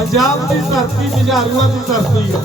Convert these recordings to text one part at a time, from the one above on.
ਪੰਜਾਬ ਦੀ ਧਰਤੀ ਜੁਝਾਰੂਆਂ ਦੀ ਧਰਤੀ ਹੈ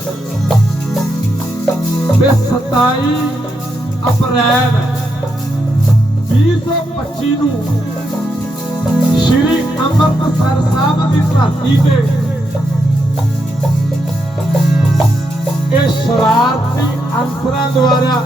ਤੇ 27 ਅਪ੍ਰੈਲ 2025 ਨੂੰ ਸ਼੍ਰੀ ਅੰਮ੍ਰਿਤਸਰ ਸਾਹਿਬ ਦੀ ਧਰਤੀ ਤੇ ਇਹ ਸ਼ਰਾਰਤੀ ਅਨਸਰਾਂ ਦੁਆਰਾ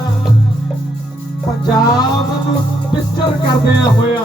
ਪੰਜਾਬ ਨੂੰ ਪਿੱਛਰ ਕਰਦਿਆਂ ਹੋਇਆ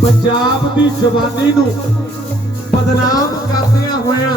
ਪੰਜਾਬ ਦੀ ਜਵਾਨੀ ਨੂੰ ਬਦਨਾਮ ਕਰਦਿਆਂ ਹੋਇਆ।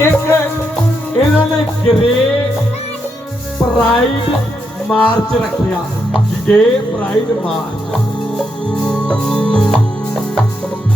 ਇੱਕ ਇਹਨਾਂ ਨੇ ਗਰੇ ਪ੍ਰਾਈਡ ਮਾਰਚ ਰੱਖਿਆ। ਗੇ ਪ੍ਰਾਈਡ ਮਾਰਚ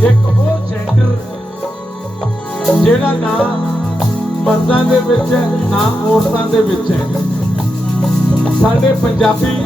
ਇੱਕ ਉਹ ਜੈਂਡਰ ਜਿਹੜਾ ਨਾ ਮਰਦਾਂ ਦੇ ਵਿੱਚ ਹੈ, ਨਾ ਔਰਤਾਂ ਦੇ ਵਿੱਚ ਹੈ। ਸਾਡੇ ਪੰਜਾਬੀ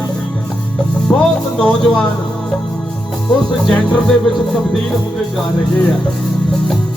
ਬਹੁਤ ਨੌਜਵਾਨ ਉਸ ਜੈਂਡਰ ਦੇ ਵਿੱਚ ਤਬਦੀਲ ਹੁੰਦੇ ਜਾ ਰਹੇ ਆ,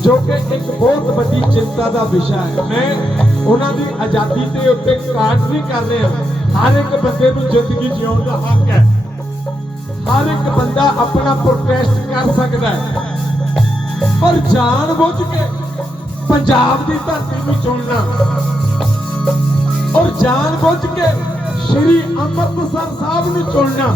ਜੋ ਕਿ ਇੱਕ ਬਹੁਤ ਵੱਡੀ ਚਿੰਤਾ ਦਾ ਵਿਸ਼ਾ ਹੈ। ਮੈਂ ਉਹਨਾਂ ਦੀ ਆਜ਼ਾਦੀ ਦੇ ਉੱਤੇ ਕਾਟ ਨਹੀਂ ਕਰ ਰਿਹਾ ਹਰ ਇੱਕ ਬੰਦੇ ਨੂੰ ਜ਼ਿੰਦਗੀ ਜਿਉਣ ਦਾ ਹੱਕ ਹੈ। ਹਰ ਇੱਕ ਬੰਦਾ ਆਪਣਾ ਪ੍ਰੋਟੈਸਟ ਕਰ ਸਕਦਾ ਹੈ। ਪਰ ਜਾਣ ਬੁੱਝ ਕੇ ਪੰਜਾਬ ਦੀ ਧਰਤੀ ਨੂੰ ਚੁਣਨਾ ਔਰ ਜਾਣ ਬੁੱਝ ਕੇ ਸ਼੍ਰੀ ਅੰਮ੍ਰਿਤਸਰ ਸਾਹਿਬ ਨੂੰ ਚੁਣਨਾ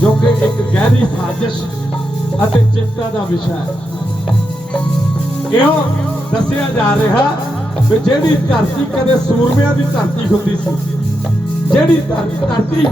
ਜੋ ਕਿ ਇੱਕ ਗਹਿਰੀ ਸਾਜ਼ਿਸ਼ ਅਤੇ ਚਿੰਤਾ ਦਾ ਵਿਸ਼ਾ ਹੈ। ਕਿਉਂ ਦੱਸਿਆ ਜਾ ਰਿਹਾ ਵੀ ਜਿਹੜੀ ਧਰਤੀ ਕਦੇ ਸੂਰਮਿਆਂ ਦੀ ਧਰਤੀ ਹੁੰਦੀ ਸੀ, ਜਿਹੜੀ ਧਰਤੀ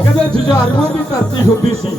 ਕਦੇ ਜੁਝਾਰੂਆਂ ਦੀ ਧਰਤੀ ਹੁੰਦੀ ਸੀ,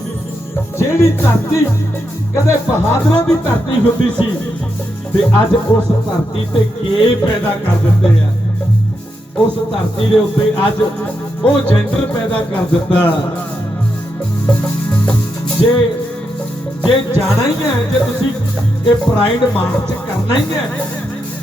ਜਿਹੜੀ ਧਰਤੀ ਕਦੇ ਬਹਾਦਰਾਂ ਦੀ ਧਰਤੀ ਹੁੰਦੀ ਸੀ, ਤੇ ਅੱਜ ਉਸ ਧਰਤੀ ਤੇ ਗੇ ਪੈਦਾ ਕਰ ਦਿੱਤੇ ਆ? ਉਸ ਧਰਤੀ ਦੇ ਉੱਤੇ ਅੱਜ ਉਹ ਜੈਂਡਰ ਪੈਦਾ ਕਰ ਦਿੱਤਾ। ਜੇ ਜੇ ਜਾਣਾ ਹੀ ਹੈ, ਜੇ ਤੁਸੀਂ ਇਹ ਪ੍ਰਾਈਡ ਮਾਰਚ ਕਰਨਾ ਹੀ ਹੈ,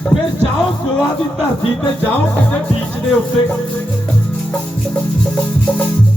ਫਿਰ ਜਾਓ ਗੋਆ ਦੀ ਧਰਤੀ ਤੇ, ਜਾਓ ਕਿਸੇ ਬੀਚ ਦੇ ਉੱਤੇ।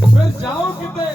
ਫਿਰ ਜਾਓ ਕਿਤੇ,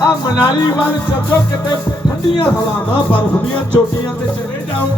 ਆ ਮਨਾਲੀ ਵੱਲ ਚੱਲੋ, ਕਿਤੇ ਠੰਡੀਆਂ ਹਵਾਵਾਂ ਬਰਫ਼ ਦੀਆਂ ਚੋਟੀਆਂ ਤੇ ਚਲੇ ਜਾਓ।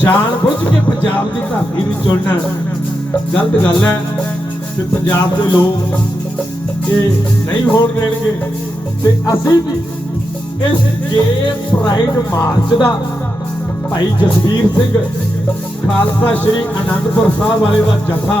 ਜਾਣ ਬੁੱਝ ਕੇ ਪੰਜਾਬ ਦੀ ਧਰਤੀ ਨੂੰ ਚੁਣਨਾ ਗਲਤ ਗੱਲ ਹੈ ਤੇ ਪੰਜਾਬ ਦੇ ਲੋਕ ਇਹ ਨਹੀਂ ਹੋਣ ਦੇਣਗੇ। ਤੇ ਅਸੀਂ ਵੀ ਇਸ ਗੇ ਪ੍ਰਾਈਡ ਮਾਰਚ ਦਾ ਭਾਈ ਜਸਵੀਰ ਸਿੰਘ, ਖਾਲਸਾ ਸ਼੍ਰੀ ਅਨੰਦਪੁਰ ਸਾਹਿਬ ਵਾਲੇ ਦਾ ਜਥਾ,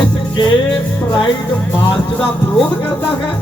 ਇਸ ਗੇ ਪ੍ਰਾਈਡ ਮਾਰਚ ਦਾ ਵਿਰੋਧ ਕਰਦਾ ਹੈ।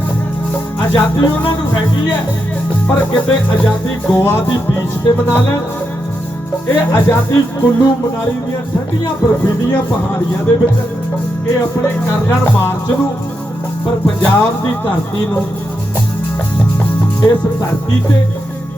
ਆਜ਼ਾਦੀ ਉਹਨਾਂ ਨੂੰ ਹੈਗੀ ਹੈ, ਪਰ ਕਿਤੇ ਆਜ਼ਾਦੀ ਗੋਆ ਦੀ ਬੀਚ ਤੇ ਬਣਾ ਲੈਣ। ਇਹ ਆਜ਼ਾਦੀ ਕੁੱਲੂ ਮਨਾਲੀ ਦੀਆਂ ਠੰਡੀਆਂ ਬਰਫੀਲੀਆਂ ਪਹਾੜੀਆਂ ਦੇ ਵਿੱਚ, ਇਹ ਆਪਣੇ ਕਰ ਲੈਣ ਮਾਰਚ ਨੂੰ, ਪਰ ਪੰਜਾਬ ਦੀ ਧਰਤੀ ਨੂੰ ਇਸ ਧਰਤੀ ਤੇ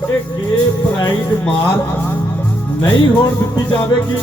ਇਹ ਗੇ ਪ੍ਰਾਈਡ ਮਾਰਚ ਨਹੀਂ ਹੋਣ ਦਿੱਤੀ ਜਾਵੇਗੀ।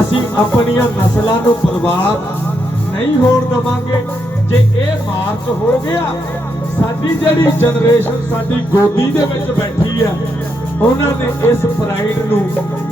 ਅਸੀਂ ਆਪਣੀਆਂ ਨਸਲਾਂ ਨੂੰ ਬਰਬਾਦ ਨਹੀਂ ਹੋਣ ਦਵਾਂਗੇ। ਜੇ ਇਹ ਮਾਰਚ ਹੋ ਗਿਆ, ਸਾਡੀ ਜਿਹੜੀ ਜਨਰੇਸ਼ਨ ਸਾਡੀ ਗੋਦੀ ਦੇ ਵਿੱਚ ਬੈਠੀ ਹੈ, ਉਹਨਾਂ ਨੇ ਇਸ ਪ੍ਰਾਈਡ ਨੂੰ,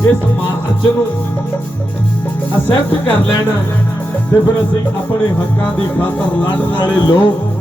ਇਸ ਮਾਰਚ ਨੂੰ ਅਸੈਪਟ ਕਰ ਲੈਣਾ ਤੇ ਫਿਰ ਅਸੀਂ ਆਪਣੇ ਹੱਕਾਂ ਦੀ ਖਾਤਰ ਲੜਨ ਵਾਲੇ ਲੋਕ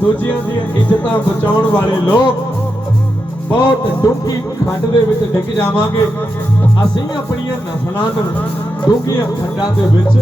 ਦੂਜਿਆਂ ਦੀਆਂ ਇੱਜ਼ਤਾਂ ਬਚਾਉਣ ਵਾਲੇ ਲੋਕ ਬਹੁਤ ਡੂੰਘੀ ਖੱਡ ਦੇ ਵਿੱਚ ਡਿੱਗ ਜਾਵਾਂਗੇ। ਅਸੀਂ ਆਪਣੀਆਂ ਨਸਲਾਂ ਨੂੰ ਡੂੰਘੀਆਂ ਖੱਡਾਂ ਦੇ ਵਿੱਚ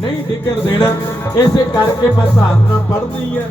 ਨਹੀਂ ਡਿੱਗਣ ਦੇਣਾ। ਇਸੇ ਕਰਕੇ ਮੈਂ ਧਾਰਨਾ ਪੜ੍ਹਨੀ ਹੈ।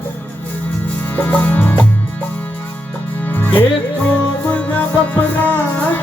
ਇਹ ਕੌਮ ਦਾ ਬੱਪਰਾ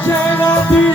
ਸ਼ੇਰਾ ਦੀ,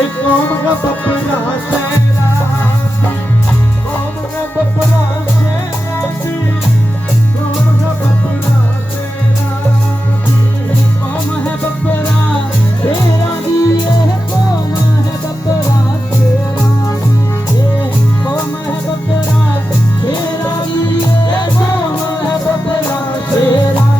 ਇਹ ਕੌਮ ਦਾ ਬੱਪਰਾ ਸ਼ੇਰਾ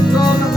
ਇਹ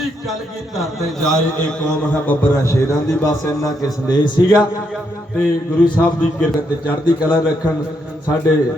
ਕੀ ਧਰ ਜਾਏ ਇਹ ਕੌਮ ਹੈ ਬੱਬਰਾਂ ਸ਼ੇਰਾਂ ਦੀ, ਬਸ ਇੰਨਾ ਕਿ ਸੰਦੇਸ਼ ਸੀਗਾ। ਤੇ ਗੁਰੂ ਸਾਹਿਬ ਦੀ ਕਿਰਪਾ ਤੇ ਚੜ੍ਹਦੀ ਕਲਾ ਰੱਖਣ ਸਾਡੇ